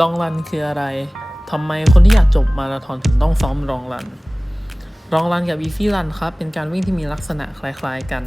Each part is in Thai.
ลองรันคืออะไร ทำไมคนที่อยากจบมาราธอนถึงต้องซ้อมลองรัน ลองรันกับ Easy Run ครับ เป็นการวิ่งที่มีลักษณะคล้ายๆกัน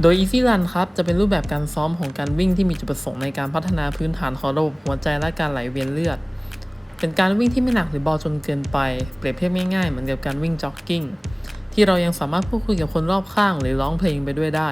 โดย Easy Run ครับ จะเป็นรูปแบบการซ้อมของการวิ่งที่มีจุดประสงค์ในการพัฒนาพื้นฐานของระบบหัวใจและการไหลเวียนเลือด เป็นการวิ่งที่ไม่หนักหรือเบาจนเกินไป เปรียบเทียบง่ายๆ เหมือนกับการวิ่งจ็อกกิ้ง ที่เรายังสามารถพูดคุยกับคนรอบข้างหรือร้องเพลงไปด้วยได้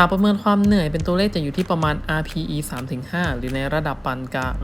หากประเมินความเหนื่อยเป็นตัวเลขจะอยู่ที่ประมาณ RPE 3-5 หรือในระดับปานกลาง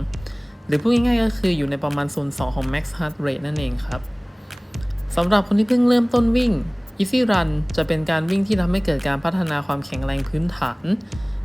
หรือพูดง่ายๆก็คืออยู่ในประมาณโซน2ของ max heart rate นั่นเองครับสำหรับคนที่เพิ่งเริ่มต้นวิ่ง Easy Run จะเป็นการวิ่งที่ทำให้เกิดการพัฒนาความแข็งแรงพื้นฐาน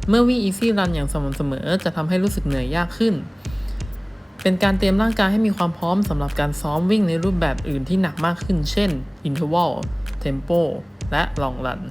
เมื่อวิ่ง Easy Run อย่างสม่ำเสมอจะทำให้รู้สึกเหนื่อยยากขึ้น เป็นการเตรียมร่างกายให้มีความพร้อมสำหรับการซ้อมวิ่งในรูปแบบอื่นที่หนักมากขึ้น เช่น Interval Tempo และ Long Run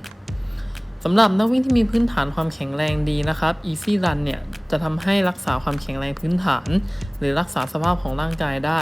ำหรับนักวิ่งที่มีพื้นฐานความแข็งแรงดีนะครับ Easy Run เนี่ยจะทำให้รักษาความแข็งแรงพื้นฐาน หรือรักษาสภาพของร่างกายได้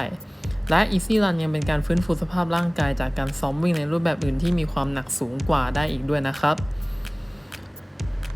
และ Easy Run ยังเป็นการฟื้นฟูสภาพร่างกายจากการซ้อมวิ่งในรูปแบบอื่นที่มีความหนักสูงกว่าได้อีกด้วยนะครับ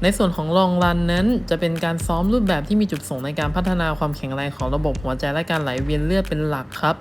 ในส่วนของ Long Run นั้นจะเป็นการซ้อมรูปแบบที่มีจุดประสงในการพัฒนาความแข็งแรงของระบบหัวใจและการไหลเวียนเลือดเป็นหลักครับ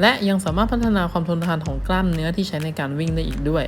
และยังสามารถพัฒนาความทนทานของกล้ามเนื้อที่ใช้ในการวิ่งได้อีกด้วย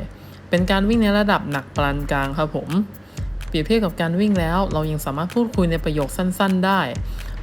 เป็นการวิ่งในระดับหนักปานกลางครับผม เปรียบเทียบกับการวิ่งแล้ว เรายังสามารถพูดคุยในประโยคสั้น ๆ ได้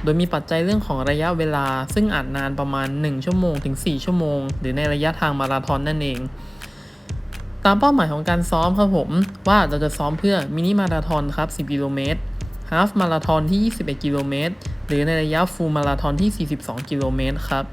โดยมีปัจจัยเรื่องของระยะเวลา ซึ่งอาจนานประมาณ 1 ชั่วโมงถึง 4 ชั่วโมง หรือในระยะทางมาราธอนนั่นเอง ตามเป้าหมายของการซ้อมครับผม ว่าเราจะซ้อมเพื่อมินิมาราธอนครับ 10 กิโลเมตรฮาฟมาราธอนที่ 21 กิโลเมตร หรือในระยะฟูลมาราธอนที่ 42 กิโลเมตรครับ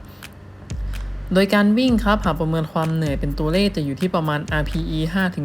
โดยการวิ่งครับหากประเมินความเหนื่อยเป็นตัวเลขจะอยู่ที่ประมาณ RPE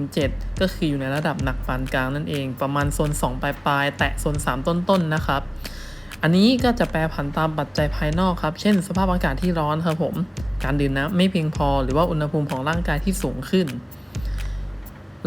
5-7 ก็คืออยู่ในระดับหนักปานกลางนั่นเอง ประมาณโซน 2 ปลายๆแตะโซน 3 ต้นๆนนะครับ อันนี้ก็จะแปรผันตามปัจจัยภายนอกครับ เช่น สภาพอากาศที่ร้อนครับผม การดื่มน้ำไม่เพียงพอ หรือว่าอุณหภูมิของร่างกายที่สูงขึ้น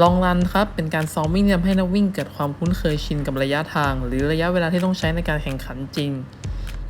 ลองรันครับเป็นการซ้อมวิ่งทำให้นักวิ่งเกิดความคุ้นเคยชินกับระยะทาง หรือระยะเวลาที่ต้องใช้ในการแข่งขันจริง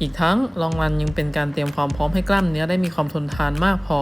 อีกทั้งลองรันยังเป็นการเตรียมความพร้อมให้กล้ามเนื้อได้มีความทนทานมากพอ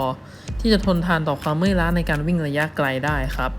ที่จะทนทานต่อความเมื่อยล้าในการวิ่งระยะไกลได้ครับ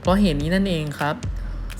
เพราะเหตุนี้นั่นเองครับ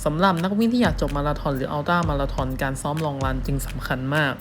สำหรับนักวิ่งที่อยากจบมาราธอนหรืออัลต้ามาราธอนการซ้อมลองรันจึงสำคัญมาก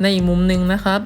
ในอีกมุมหนึ่งนะครับ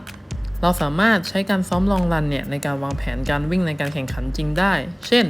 เราสามารถใช้การซ้อมลองรันเนี่ยในการวางแผนการวิ่งในการแข่งขันจริงได้ เช่น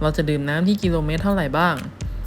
เราจะดื่มน้ำที่กิโลเมตรเท่าไหร่บ้าง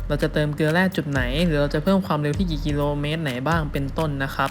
เราจะเติมเกลือแร่จุดไหน หรือเราจะเพิ่มความเร็วที่กี่กิโลเมตรไหนบ้างเป็นต้นนะครับ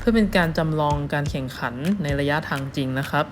เพื่อเป็นการจำลองการแข่งขันในระยะทางจริงนะครับ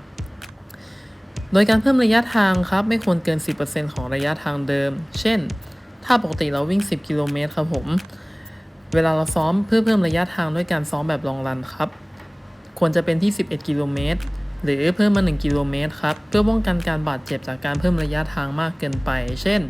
โดยการเพิ่มระยะทางครับไม่ควรเกิน 10%ของระยะทางเดิม เช่น ถ้าปกติเราวิ่ง 10 กิโลเมตรครับผม เวลาเราซ้อมเพื่อเพิ่มระยะทางด้วยการซ้อมแบบลองรันครับ ควรจะเป็นที่ 11 กิโลเมตรหรือเพิ่มมา 1 กิโลเมตรครับ เพื่อป้องกันการบาดเจ็บจากการเพิ่มระยะทางมากเกินไป เช่น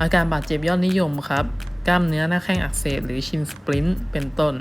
อาการบาดเจ็บยอดนิยมครับ กล้ามเนื้อหน้าแข้งอักเสบหรือชินสปรินต์เป็นต้น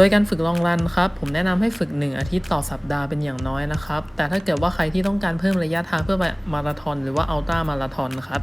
ดยการฝึกลองรันครับ ผมแนะนำให้ฝึก 1 อาทิตย์ต่อสัปดาห์เป็นอย่างน้อยนะครับ แต่ถ้าเกิดว่าใครที่ต้องการเพิ่มระยะทางเพื่อไปมาราธอนหรือว่าอัลตร้ามาราธอนครับ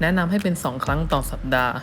แนะนำให้เป็น 2 ครั้งต่อสัปดาห์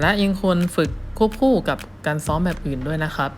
และยังควรฝึกควบคู่กับการซ้อมแบบอื่นด้วยนะครับ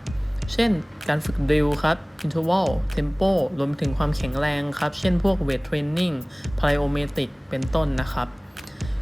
เช่น การฝึกดริลครับ interval tempo รวมถึงความแข็งแรงครับ เช่นพวก weight training plyometric เป็นต้นนะครับ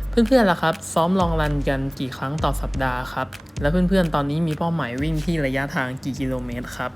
เพื่อนๆล่ะครับ ซ้อมลองรันกันกี่ครั้งต่อสัปดาห์ครับและเพื่อนๆ ตอนนี้มีเป้าหมายวิ่งที่ระยะทางกี่กิโลเมตรครับ